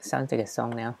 Sounds like a song now.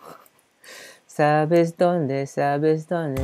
¿Sabes dónde? ¿Sabes dónde?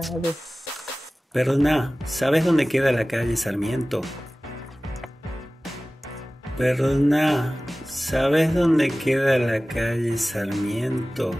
¿Sabes? Perdona, ¿sabes dónde queda la calle Sarmiento? Perdona, ¿sabes dónde queda la calle Sarmiento?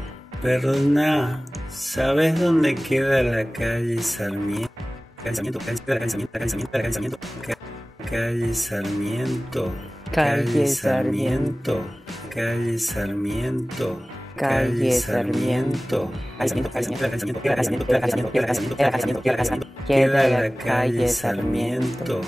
Perdona, ¿sabes dónde queda la calle Sarmiento? Calle Sarmiento, calle Sarmiento, calle Sarmiento, calle Sarmiento, Calle calle Sarmiento, calle Sarmiento. Calle Sarmiento. Queda la calle Sarmiento.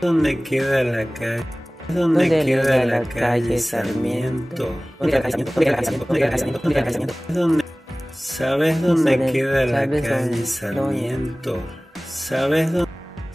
¿Dónde queda la calle? ¿Dónde queda la calle Sarmiento? ¿Dónde? ¿Sabes dónde queda la calle Sarmiento? ¿Sabes dónde?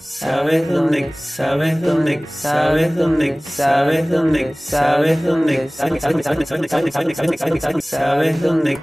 ¿Sabes dónde? ¿Sabes dónde? ¿Sabes dónde? ¿Sabes dónde? ¿Sabes dónde? ¿Sabes dónde? ¿Sabes sabes dónde? ¿Sabes dónde?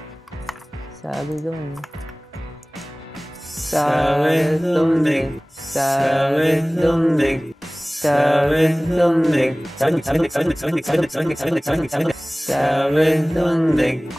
¿Sabes dónde? ¿Sabes dónde? ¿Sabes dónde? ¿Sabes sabes, sabes, sabes dónde?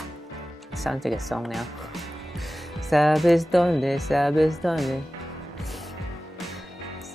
Sounds like a song now. ¿Sabes dónde? ¿Sabes dónde?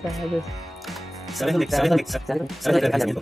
¿Sabes? ¿Sabes dónde? ¿Sabes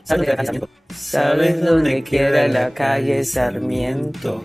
dónde? ¿Sabes dónde queda la calle Sarmiento?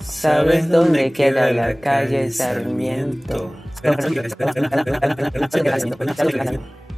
¿Sabes dónde queda la calle Sarmiento?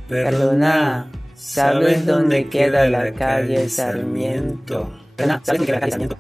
Perdona, ¿sabes dónde queda la calle Sarmiento? ¿Sabes dónde queda la calle Sarmiento?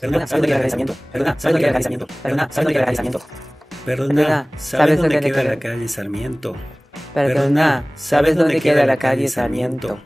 Perdona, ¿sabes dónde queda la calle Sarmiento? Perdona, ¿sabes dónde queda la calle Sarmiento? Perdona, ¿sabes dónde queda la calle Sarmiento? Perdona, ¿sabes dónde queda la calle Sarmiento? Perdona, ¿sabes dónde queda la calle Sarmiento?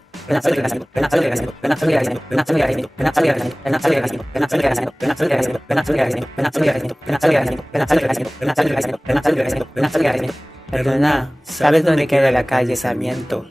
Perdona, ¿sabes dónde queda la calle Sarmiento?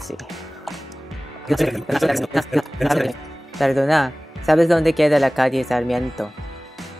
Sí. Perdona, ¿sabes dónde queda la calle Sarmiento?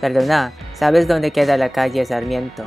Perdona, ¿sabes dónde queda la calle Sarmiento?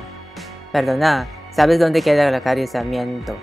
Perdona, ¿sabes dónde queda la calle Sarmiento?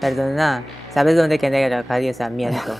Perdona, ¿sabes dónde queda la calle Sarmiento?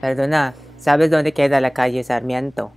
Perdona, ¿sabes dónde queda la calle Sarmiento?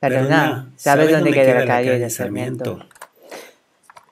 Perdona, ¿sabes dónde queda la calle Sarmiento?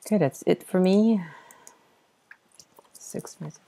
Okay, that's it for me. Six minutes.